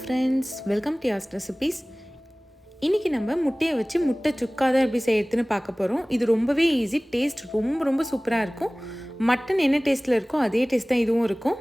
Friends welcome to Yas recipes இன்றைக்கி நம்ம முட்டையை வச்சு முட்டை சுக்கா தான் எப்படி செய்யறதுன்னு பார்க்க போகிறோம் இது ரொம்பவே ஈஸி டேஸ்ட் ரொம்ப ரொம்ப சூப்பராக இருக்கும். மட்டன் என்ன டேஸ்ட்டில் இருக்கோ அதே டேஸ்ட் தான் இதுவும் இருக்கும்.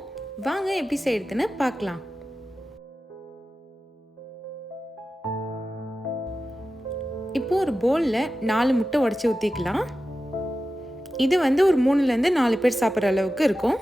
வாங்க எப்படி செய்யறதுன்னு பார்க்கலாம். இப்போது ஒரு போலில் நாலு முட்டை உடச்சி ஊற்றிக்கலாம் இது வந்து ஒரு மூணுலேருந்து நாலு பேர் சாப்பிட்ற அளவுக்கு இருக்கும்.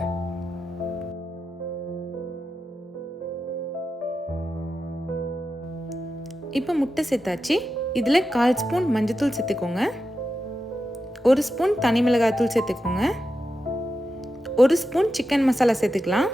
இப்போ முட்டை சேர்த்தாச்சு. இதில் கால் ஸ்பூன் மஞ்சத்தூள் சேர்த்துக்கோங்க. ஒரு ஸ்பூன் தனி மிளகாத்தூள் சேர்த்துக்கோங்க. ஒரு ஸ்பூன் சிக்கன் மசாலா சேர்த்துக்கலாம்.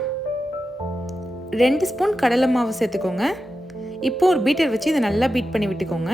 ரெண்டு ஸ்பூன் கடலை மாவு சேர்த்துக்கோங்க. இப்போ ஒரு பீட்டர் வச்சு இதை நல்லா பீட் பண்ணி விட்டுக்கோங்க.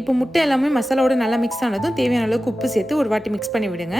இப்போ முட்டை எல்லாமே மசாலாவோட நல்லா மிக்ஸ் ஆனதும் தேவையான அளவுக்கு உப்பு சேர்த்து ஒரு வாட்டி மிக்ஸ் பண்ணி விடுங்க.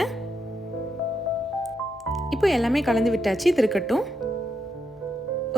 இப்போ எல்லாமே கலந்து விட்டாச்சு. இது இருக்கட்டும்.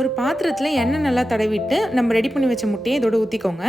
ஒரு பாத்திரத்தில் எண்ணெய் நல்லா தடவிட்டு நம்ம ரெடி பண்ணி வச்ச முட்டையை இதோட ஊற்றிக்கோங்க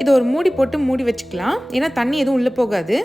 இதை ஒரு மூடி போட்டு மூடி வச்சுக்கலாம். ஏன்னா தண்ணி எதுவும் உள்ளே போகாது.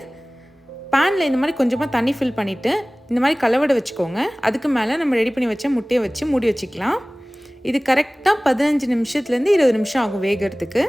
பேனில் இந்த மாதிரி கொஞ்சமாக தண்ணி ஃபில் பண்ணிவிட்டு இந்த மாதிரி கலவடை வச்சுக்கோங்க. அதுக்கு மேலே நம்ம ரெடி பண்ணி வச்ச முட்டையை வச்சு மூடி வச்சுக்கலாம். இது கரெக்டாக பதினஞ்சு நிமிஷத்துலேருந்து இருபது நிமிஷம் ஆகும் வேகிறதுக்கு.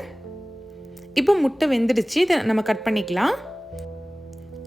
இப்போ முட்டை வெந்துடுச்சு. இதை நம்ம கட் பண்ணிக்கலாம்.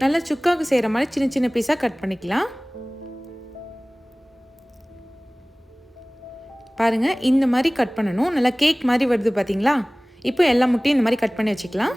நல்லா சுக்காவுக்கு செய்கிற மாதிரி சின்ன சின்ன பீஸாக கட் பண்ணிக்கலாம். பாருங்கள் இந்த மாதிரி கட் பண்ணணும். நல்லா கேக் மாதிரி வருது பார்த்தீங்களா இப்போ எல்லா முட்டையும் இந்த மாதிரி கட் பண்ணி வச்சுக்கலாம்.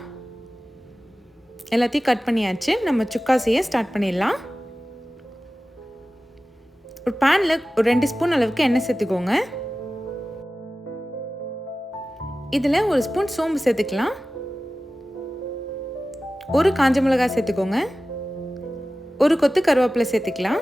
எல்லாத்தையும் கட் பண்ணியாச்சு. நம்ம சுக்கா செய்ய ஸ்டார்ட் பண்ணிடலாம். ஒரு பேனில் ஒரு ரெண்டு ஸ்பூன் அளவுக்கு எண்ணெய் சேர்த்துக்கோங்க. இதில் ஒரு ஸ்பூன் சோம்பு சேர்த்துக்கலாம். ஒரு காஞ்ச மிளகாய் சேர்த்துக்கோங்க. ஒரு கொத்து கருவேப்பிலை சேர்த்துக்கலாம்.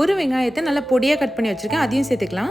ஒரு வெங்காயத்தை நல்லா பொடியாக கட் பண்ணி வச்சுருக்கேன் அதையும் சேர்த்துக்கலாம்.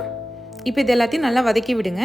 இப்போ இது எல்லாத்தையும் நல்லா வதக்கி விடுங்க.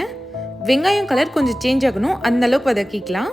வெங்காயம் கலர் கொஞ்சம் சேஞ்ச் ஆகணும் அந்த அளவுக்கு வதக்கிக்கலாம்.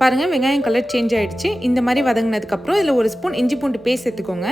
பாருங்கள் வெங்காயம் கலர் சேஞ்ச் ஆகிடுச்சு இந்த மாதிரி வதங்கினதுக்கப்புறம் இதில் ஒரு ஸ்பூன் இஞ்சி பூண்டு பேஸ்ட் சேர்த்துக்கோங்க.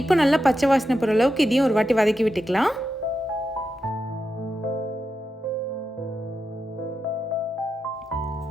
இப்போ நல்லா பச்சை வாசனை போகிற அளவுக்கு இதையும் ஒரு வாட்டி வதக்கி விட்டுக்கலாம்.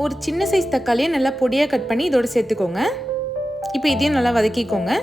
ஒரு சின்ன சைஸ் தக்காளியை நல்லா பொடியாக கட் பண்ணி இதோட சேர்த்துக்கோங்க. இப்போ இதையும் நல்லா வதக்கிக்கோங்க.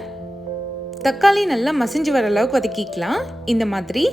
தக்காளி நல்லா மசிஞ்சு வர அளவுக்கு வதக்கிக்கலாம். இந்த மாதிரி.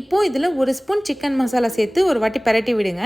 இப்போ இதில் ஒரு ஸ்பூன் சிக்கன் மசாலா சேர்த்து ஒரு வாட்டி பரட்டி விடுங்க.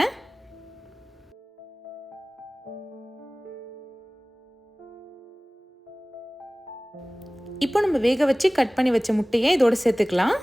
இப்போ நம்ம வேக வச்சு கட் பண்ணி வச்ச முட்டையை இதோட சேர்த்துக்கலாம்.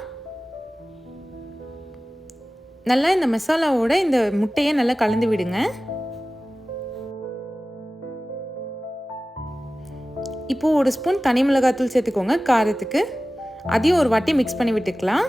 நல்லா இந்த மசாலாவோட இந்த முட்டையை நல்லா கலந்து விடுங்க. இப்போது ஒரு ஸ்பூன் தனி மிளகாத்தூள் சேர்த்துக்கோங்க காரத்துக்கு. அதையும் ஒரு வாட்டி மிக்ஸ் பண்ணி விட்டுக்கலாம்.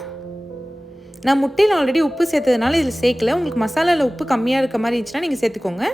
நான் முட்டையில் ஆல்ரெடி உப்பு சேர்த்ததுனால இதில் சேர்க்கல. உங்களுக்கு மசாலாவில் உப்பு கம்மியாக இருக்க மாதிரி இருந்துச்சுன்னா நீங்கள் சேர்த்துக்கோங்க.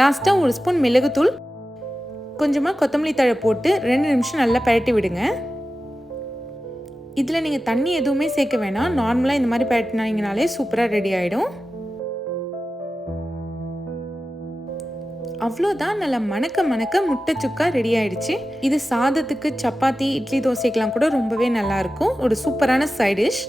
லாஸ்ட்டாக ஒரு ஸ்பூன் மிளகுத்தூள். கொஞ்சமாக கொத்தமல்லி தழை போட்டு ரெண்டு நிமிஷம் நல்லா பரட்டி விடுங்க. இதில் நீங்கள் தண்ணி எதுவுமே சேர்க்க வேணாம். நார்மலாக இந்த மாதிரி பரட்டினீங்கனாலே சூப்பராக ரெடி ஆகிடும் அவ்வளோதான் நல்லா மணக்க மணக்க முட்டை சுக்கா ரெடி ஆயிடுச்சு. இது சாதத்துக்கு சப்பாத்தி இட்லி தோசைக்கெலாம் கூட ரொம்பவே நல்லாயிருக்கும் ஒரு சூப்பரான சைட் டிஷ்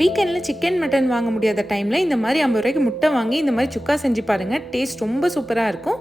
வீக்கெண்டில் சிக்கன் மட்டன் வாங்க முடியாத டைமில் இந்த மாதிரி ஐம்பது ரூபாய்க்கு முட்டை வாங்கி இந்த மாதிரி சுக்கா செஞ்சு பாருங்கள் டேஸ்ட் ரொம்ப சூப்பராக இருக்கும்.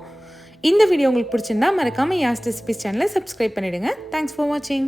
இந்த வீடியோ உங்களுக்கு பிடிச்சிருந்தா மறக்காமல் யாஸ் ரெசிபிஸ் சேனலை சப்ஸ்கிரைப் பண்ணிவிடுங்க தேங்க்ஸ் ஃபார் வாட்சிங்